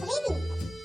Привіт!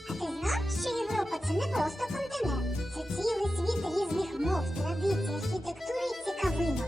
А ти знав, що Європа це не просто континент, це цілий світ різних мов, традицій, архітектури цікавинок.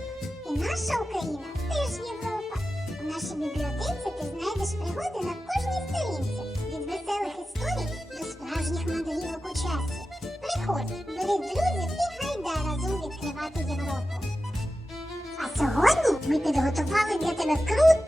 І наша Україна теж Європа. У нашій бібліотеці ти знайдеш пригоди на кожній сторінці, від веселих історій до справжніх мандрівок у. Приходь, бери друзів і гайда разом відкривати Європу. А сьогодні ми підготували для тебе круту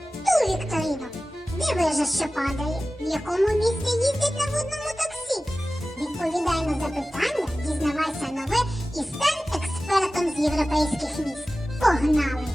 вікторину. Де вежа, що падає? В якому місці їздять на водному таксі? Відповідай на запитання, дізнавайся нове і стань експертом з європейських міст. Погнали!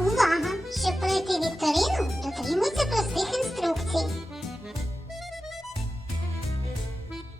Увага! Щоб пройти вікторину, дотримуйся простих інструкцій.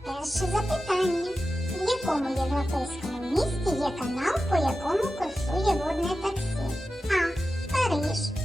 Перше запитання. В якому європейському місті є канал, по якому курсує водне таксі? А. Париж.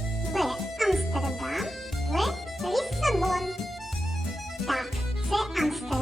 Це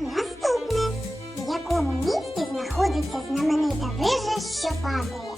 Наступне. В якому місті знаходиться знаменита вежа, що падає?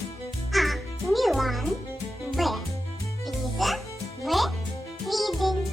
А. Мілан. Б. Піза. В. Відень.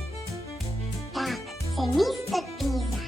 Так, це місто Піза.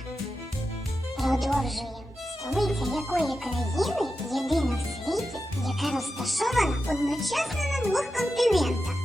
Продовжуємо. Столиця якої країни єдина в світі, яка розташована одночасно на двох континентах?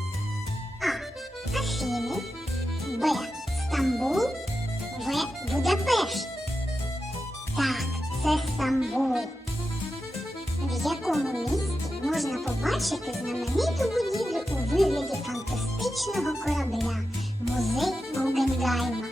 Можна побачити знамениту будівлю у вигляді фантастичного корабля музей Гугенгайма?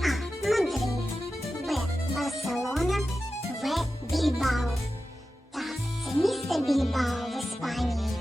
А. Мадрид, Б. Барселона, В. Більбао. Так, це місто Більбао в Іспанії.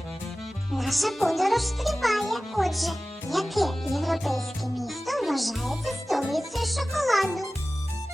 Наша подорож триває. Отже, яке європейське місто вважається столицею шоколаду?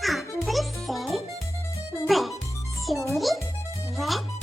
А. Брюссель, Б. Цюріх, В.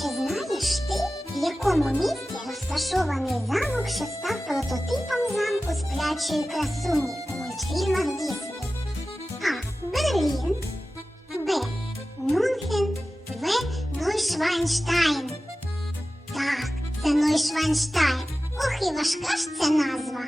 чи знаєш ти, в якому місті розташований замок, що став прототипом замку сплячої красуні у мультфільмах Дісней? А. Берлін, Б. Мюнхен, В. Нойшвайнштайн. Так, це Нойшвайнштайн. Ох і важка ж це назва.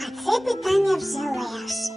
А це питання вже легше.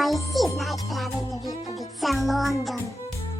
Сподіваюсь, всі знають правильну відповідь. Це Лондон.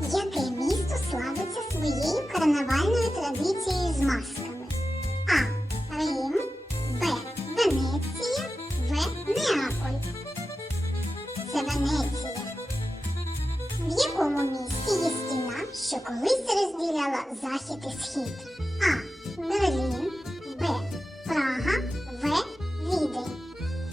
Яке місто славиться своєю карнавальною традицією з масками? А. Рим, Б. Венеція, В. Неаполь. Це Венеція. В якому місті є стіна, що колись розділяла захід і схід? А. Берлін,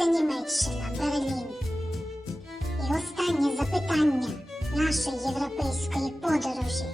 це Німеччина, Берлін. І останнє запитання нашої європейської подорожі.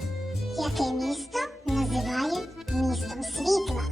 Яке місто називають містом світла?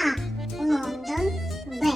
А. Лондон, Б.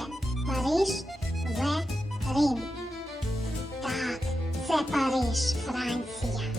Париж, В. Рим. Так, це Париж, Франція.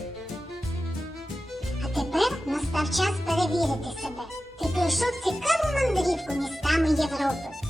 А тепер настав час перевірити себе. Ти пройшов цікаву мандрівку містами Європи.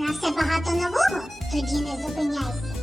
Дізнався багато нового? Тоді не зупиняйся.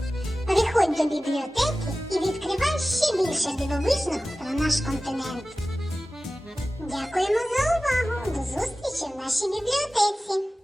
Приходь до бібліотеки і відкривай ще більше дивовижного про наш континент. Дякуємо за увагу! До зустрічі в нашій бібліотеці!